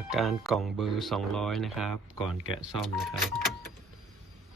อาการกล่องเบอร์ 200 นะครับ ก่อนแกะซ่อมนะครับ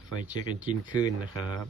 ไฟเช็คเอนจินขึ้นนะครับ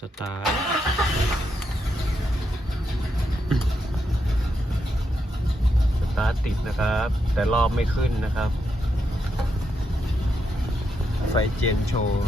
สตาร์ทสตาร์ทติดนะครับ แต่รอบไม่ขึ้นนะครับ ไฟเจนโชว์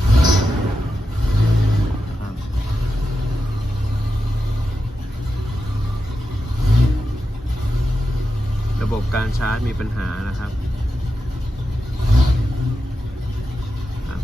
ครับ ระบบการชาร์จมีปัญหานะครับ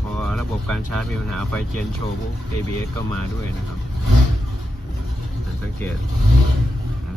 พอระบบการชาร์จมีปัญหาไฟเจนโชว์ปุ๊บ ABS ก็มาด้วยนะครับอ่สังเกต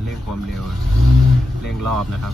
เร่งความเร็วเร่งรอบนะครับ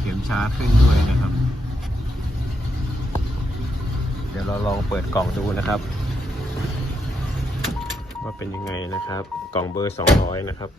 เข็มชาร์จขึ้นด้วยนะครับ เดี๋ยวเราลองเปิดกล่องดูนะครับ ว่าเป็นยังไงนะครับ กล่องเบอร์ 200 นะครับ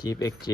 Jeep XJ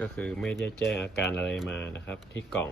ก็คือไม่ได้แจ้งอาการอะไรมานะครับที่กล่อง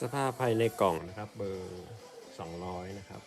สภาพภายในกล่องนะครับ เบอร์ 200 นะครับ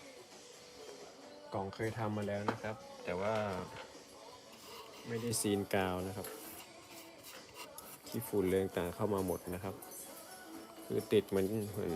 กล่องเคยทำมาแล้วนะครับ แต่ว่าไม่ได้ซีนกาวนะครับที่ฝุ่นเรื่องต่างเข้ามาหมดนะครับ คือติดเหมือนเหมือน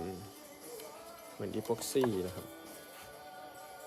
เหมือนอีพ็อกซี่นะครับ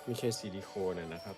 ไม่ใช่ซิลิโคนะนะครับ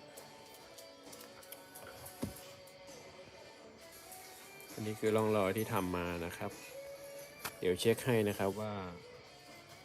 อันนี้คือร่องรอยที่ทำมานะครับ เดี๋ยวเช็คให้นะครับว่า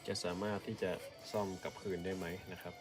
จะสามารถที่จะซ่อมกลับคืนได้ไหมนะครับ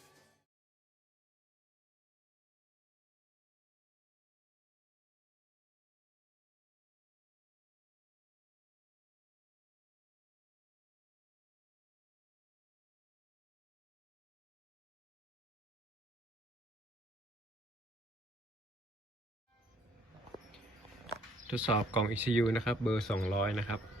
ทดสอบกล่อง ECU นะครับ เบอร์ 200 นะครับ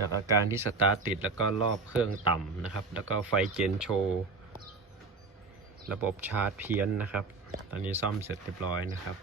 จากอาการที่สตาร์ทติดแล้วก็รอบเครื่องต่ำนะครับ แล้วก็ไฟเจนโชว์ระบบชาร์จเพี้ยนนะครับ ตอนนี้ซ่อมเสร็จเรียบร้อยนะครับ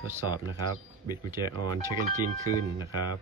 ทดสอบนะครับ บิดกุญแจออนเช็คเอนจินขึ้นนะครับ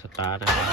สตาร์ทนะครับ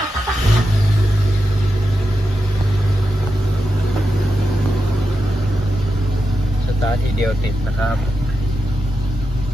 สตาร์ททีเดียวติดนะครับ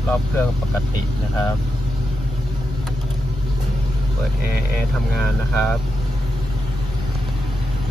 รอบเครื่องปกตินะครับ เปิดแอร์แอร์ทำงานนะครับ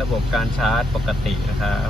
ระบบการชาร์จปกตินะครับ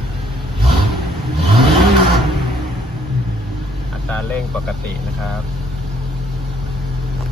อัตราเร่งปกตินะครับ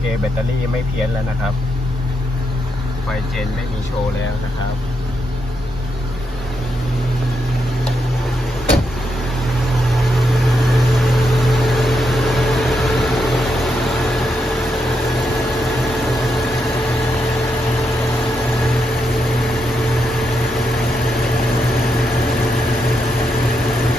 เกแบตเตอรี่ไม่เพี้ยนแล้วนะครับไฟเจนไม่มีโชว์แล้วนะครับ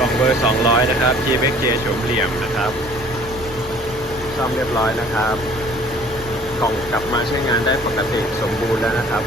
กล่องเบอร์ 200 นะครับ GMX โฉมเหลี่ยมนะครับ ซ่อมเรียบร้อยนะครับ กล่องกลับมาใช้งานได้ปกติสมบูรณ์แล้วนะครับ